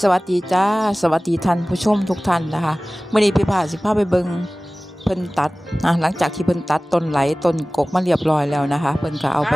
สวัสดีจ้า สวัสดีท่านผู้ชมทุกท่านนะคะมื่อนี้พี่พาสิพาไปเบิงเพิ่นตัดนะหลังจากที่เพิ่นตัดต้นไหลต้นกกมาเรียบร้อยแล้วนะคะ เพิ่นก็เอาไป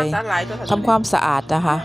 ทำความสะอาดนะคะ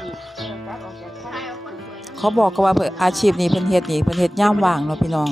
เขาบอกกันว่าเพิ่นอาชีพนี้เพิ่นเฮ็ดนี่เพิ่นเฮ็ดย่ามว่างเนาะพี่น้อง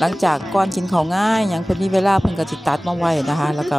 หลังจากก่อนกินข้าวง่ายหยังเพิ่นมีเวลาเพิ่นก็สิตัดมาไว้นะคะ แล้วก็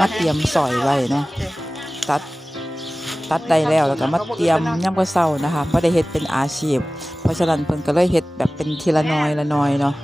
มาเตรียมสอยไว้เนาะตัดตัดได้แล้วแล้วก็มาเตรียมย่ำกระเซานะคะบ่ได้เฮ็ดเป็นอาชีพ เพราะฉะนั้นเพิ่นก็เลยเฮ็ดแบบเป็นทีละน้อยละน้อยเนาะ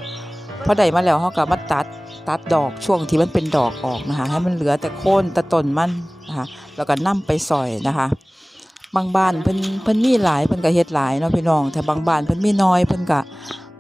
พอได้มาแล้วเฮาก็มาตัดตัดดอกช่วงที่มันเป็นดอกออกนะคะให้มันเหลือแต่โคนแต่ต้นมันนะคะแล้วก็นํไปซอยนะคะบางบ้านเพิ่นเพิ่นมีหลายเพิ่นก็เฮ็ดหลายเนาะพี่น้องแต่บางบ้านเพิ่นมีน้อยเพิ่นก็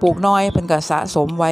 ปลูกน้อยเพิ่นก็สะสมไว้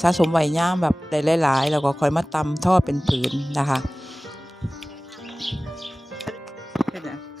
สะสมไว้ย่ามแบบได้หลายๆแล้วก็ค่อยมาตำทอดเป็นผืนนะคะ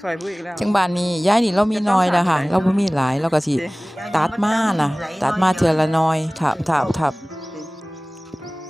ซอยผู้อีกแล้ว จังบ้านนี้ย้ายนี่เรามีน้อยนะคะเราบ่มีหลายเราก็สิตัดมาน่ะ ตัดมาเทื่อละน้อยถ้าถ้าถ้า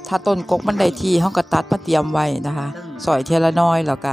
ถ้าต้นกกมันได้ที่เฮาก็ตัดมาเตรียมไว้นะคะซอยเทื่อละน้อยแล้วก็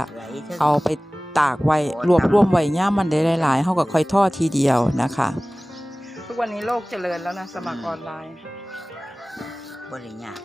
เอาไปตากไว้รวบรวมไว้ยามมันได้หลายๆเฮาก็ค่อยทอดทีเดียวนะคะ ทุกวันนี้โลกเจริญแล้วนะสมัครออนไลน์บริญญาก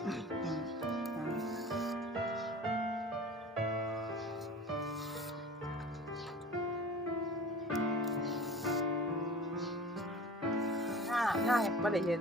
อืมถ้าถ้าบ่ได้เห็น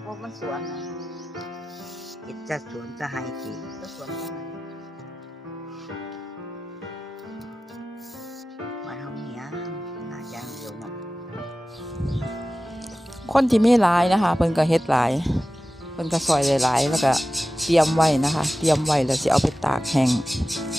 เพราะมันสวนนะกิจจะสวนจะให้กี่ก็สวนได้มาทำเนี้ยหน้าอย่างเดียวเนาะคนที่มีหลายนะคะเพิ่นก็เฮ็ดหลายเพิ่นก็ซอยหลายๆแล้วก็เตรียมไว้นะคะ เตรียมไว้แล้วสิเอาไปตากแห้ง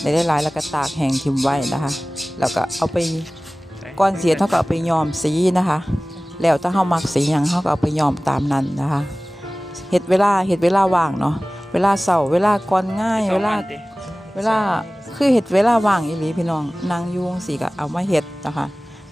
ได้หลายๆแล้วก็ตากแห้งทิ่มไว้นะคะ แล้วก็เอาไปก้อนเสียเท่ากับเอาไปย้อมสีนะคะ แล้วถ้าเฮามักสีหยังเฮาก็เอาไปย้อมตามนั้นนะคะเฮ็ดเวลาเฮ็ดเวลาว่างเนาะเวลาเช้าเวลาก่อนง่ายเวลาเวลาคือเฮ็ดเวลาว่างอีหลีพี่น้องนั่งอยู่จังซี่ก็เอามาเฮ็ดนะคะ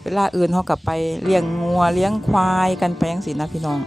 เวลาอื่นเฮาก็ไปเลี้ยงงัวเลี้ยงควายกันไปจังซี่นะพี่น้อง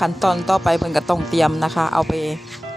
ขั้นตอนต่อไปเพิ่นก็ต้องเตรียมนะคะ เอาไป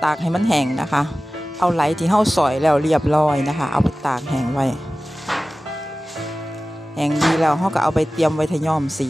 ตากให้มันแห้งนะคะ เอาไหลที่เฮาสอยแล้วเรียบร้อยนะคะ เอาไปตากแห้งไว้แห้งดีแล้วเฮาก็เอาไปเตรียมไว้ทย้อมสี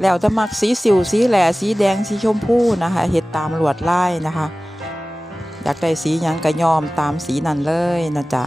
แล้วจะมักสีสิวสีแหล่สีแดงสีชมพูนะคะเฮ็ดตามลวดลายนะคะ อยากได้สีหยังก็ย้อมตามสีนั้นเลยนะจ๊ะ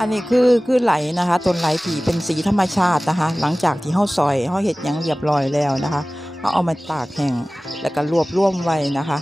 อันนี้คือคือไหลนะคะต้นไหลที่เป็นสีธรรมชาตินะคะ หลังจากที่เฮาซอยเฮาเฮ็ดยังเรียบร้อยแล้วนะคะเฮาเอามาตากแห้งแล้วก็รวบรวมไว้นะคะ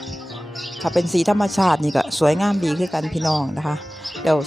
ถ้าเป็นสีธรรมชาตินี่ก็สวยงามดีคือกันพี่น้องนะคะ เดี๋ยว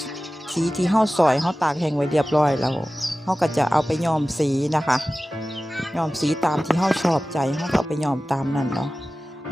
สีที่เฮาซอยเฮาตากแห้งไว้เรียบร้อยแล้วเฮาก็จะเอาไปย้อมสีนะคะย้อมสีตามที่เฮาชอบใจเฮาก็เอาไปย้อมตามนั้นเนาะ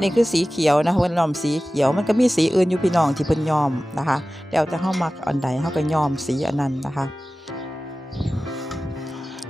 นี่คือสีเขียวนะเพิ่นย้อมสีเขียวมันก็มีสีอื่นอยู่พี่น้องที่เพิ่นย้อมนะคะแล้วแต่เฮามักอันใดเฮาก็ย้อมสีอันนั้นนะคะ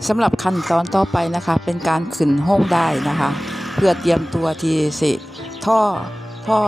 สำหรับขั้นตอนต่อไปนะคะ เป็นการขึ้นห้องได้นะคะ เพื่อเตรียมตัวที่สิท่อท่อ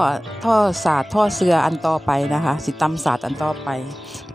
ท่อศาสตร์ท่อเสืออันต่อไปนะคะ สิตำศาสตร์อันต่อไป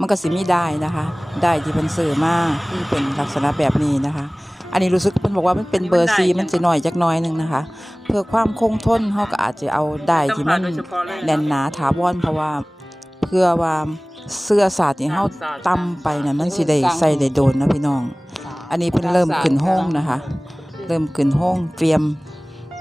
มันก็สิมีได้นะคะ ได้ที่เพิ่นซื้อมาที่เป็นลักษณะแบบนี้นะคะ อันนี้รู้สึกเพิ่นบอกว่ามันเป็นเบอร์ซีมันจะน้อยจักหน้อยหนึงนะคะ เพื่อความคงทนเฮาก็อาจจะเอาได้ที่มันโดยเฉพาะเลยแน่นหนาถาวรเพราะว่าเพื่อว่าเสื้อสาดที่เฮาตำไปน่ะมันสิได้ใส่ได้โดนนะพี่น้อง อันนี้เพิ่นเริ่มขึ้นห้องนะคะ เริ่มขึ้นห้องเตรียม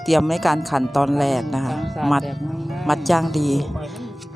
เตรียมในการขันตอนแรกนะคะ มัดมัดย่างดี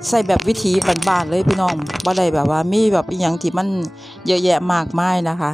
ใส่แบบวิถีบ้านๆเลยพี่น้องบ่ได้แบบว่ามีแบบอีหยังที่มันเยอะแยะมากมายนะคะ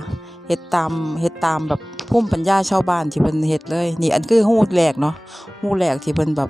เฮ็ดตามเฮ็ดตามแบบ ภูมิปัญญาชาวบ้านที่เพิ่นเฮ็ดเลย นี่อันคือฮู้แรกเนาะฮู้แรกที่เพิ่นแบบ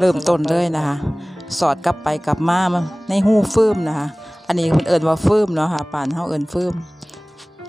เริ่มต้นเลยนะคะ สอดกลับไปกลับมามาในหูฟืมนะคะ อันนี้เพิ่นเอิ้นว่าฟืมเนาะค่ะป่านเฮาเอิ้นฟืม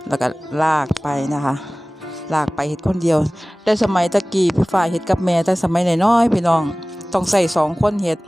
แล้วก็ลากไปนะคะลากไปเฮ็ดคนเดียว แต่สมัยตะกี้พี่ฟ้ายเฮ็ดกับแม่แต่สมัยน้อยๆพี่น้องต้องใส่สองคนเฮ็ด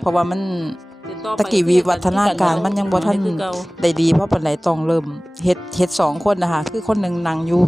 เพราะว่ามัน ตะกี้วิวัฒนาการมันยังบ่ทันคือเก่าได้ดีเพราะปานใดต้องเริ่มเฮ็ดเฮ็ดสองคนนะคะ คือคนหนึ่งนั่งอยู่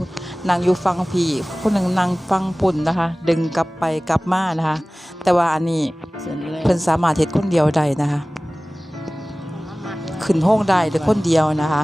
นั่งอยู่ฟังพี่คนหนึ่งนั่งฟังปุ่นนะคะ ดึงกลับไปกลับมานะคะ แต่ว่าอันนี้เสร็จแล้วเพิ่นสามารถเฮ็ดคนเดียวได้นะคะ ขึ้นห้องได้แต่คนเดียวนะคะ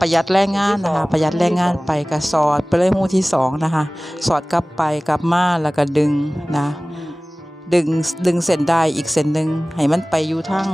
ประหยัดแรงงานนะคะ ประหยัดแรงงานไปก็สอดไปเลยหมู่ที่สองนะคะ สอดกลับไปกลับมาแล้วก็ดึงนะ ดึงดึงเส้นได้อีกเส้นหนึ่งให้มันไปอยู่ทั้ง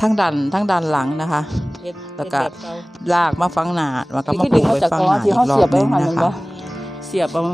ทั้งดันทั้งด้านหลังนะคะเฮ็ดแล้วก็เฮ็ดบบเาลากมาฟังหน้าแล้วก็นี่มาคือผูดึงกมาไว้จากฟังกอหน้าที่อีเขากรอเสียบบไปหนึงหันนะมันคะบ่เสียบเอา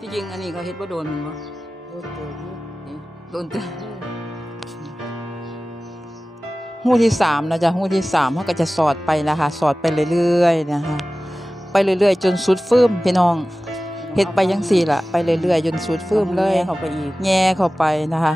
ที่จริงอันนี้เขาเฮ็ดบ่โดนมันบ่นี่โดนแต่ หู้ที่สามนะจ๊ะหู้ที่สามเขาก็จะสอดไปนะคะสอดไปเรื่อยๆนะคะไปเรื่อยๆ จนสุดฟืมพี่น้องเฮ็ดไปยังสี่ละไปเรื่อยๆจนสุดฟืมเลยเข้าไปอีกแง่เข้าไปนะคะ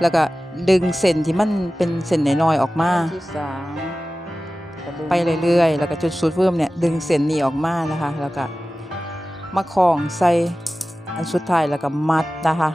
แล้วก็ดึงเส้นที่มันเป็นเส้นน้อยๆออกมาที่สามก็ดึงไปเรื่อยๆ แล้วก็จนสุดฟืมเนี่ยดึงเส้นนี้ออกมานะคะ แล้วก็มาคล้องใส่อันสุดท้ายแล้วก็มัดนะคะ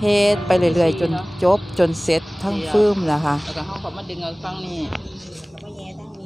เฮ็ดไปเรื่อยๆจนจบจนเสร็จทั้งฟืมนะคะแล้วก็เขาก็มาดึงเอาฟังนี่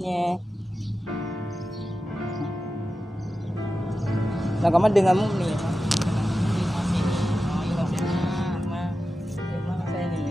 แง่แล้วก็มาดึงเอามุมนี้มามาดึงมาใส่นี่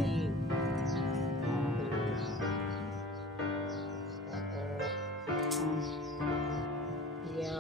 เดียว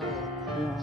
เดียว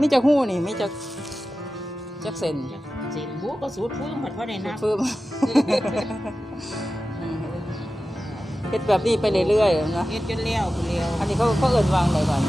มีจักหู้นี่มีจัก จักเส้นเส้นบุก็สูดพื้นเหมือนว่าในน้ำเพิ่มเฮ็ดแบบนี้ไปเรื่อยๆนะเฮ็ดจนเลี้ยวผู้เลี้ยวอันนี้เขาเขาเอิ้นวางได้ก่อน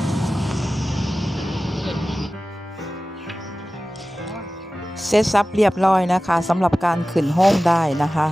เซตซับเรียบร้อยนะคะสำหรับการขึ้นห้องได้นะคะ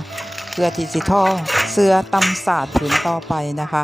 เพื่อที่สิท่อเสื้อตำศาสตร์ผืนต่อไปนะคะ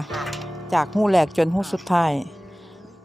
จากหู้แหลกจนหู้สุดท้ายเ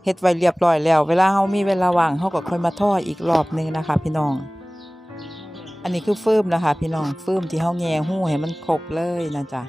ฮ็ดไว้เรียบร้อยแล้ว เวลาเฮามีเวลาว่างเฮาก็ค่อยมาท่ออีกรอบหนึงนะคะ พี่น้อง อันนี้คือฟืมนะคะ พี่น้องฟืมที่เฮาแง่หู้ให้มันครบเลยนะจ๊ะ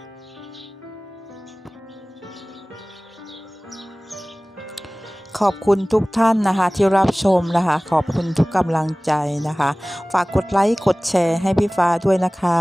ขอบคุณทุกท่านนะคะ ที่รับชมนะคะ ขอบคุณทุกกำลังใจนะคะ ฝากกดไลค์กดแชร์ให้พี่ฟ้าด้วยนะคะ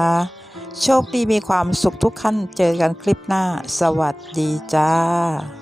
โชคดีมีความสุขทุกขั้นเจอกันคลิปหน้า สวัสดีจ้า